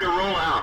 took a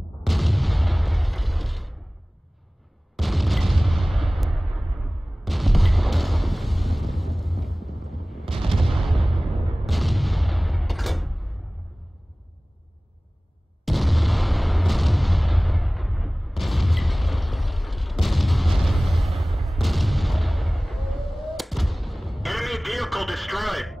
destroyed.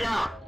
Out.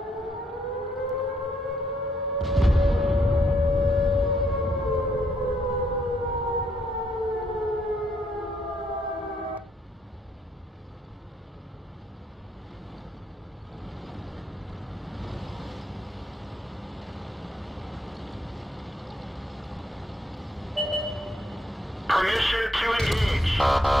To engage.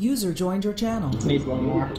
User joined your channel. Need one more.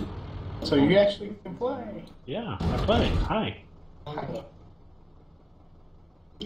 So you actually can play. Yeah, I play. Hi.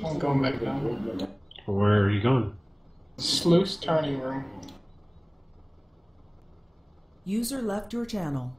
I'm going back down. Where are you going? Sluice turning room. User left your channel.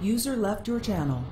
User left your channel.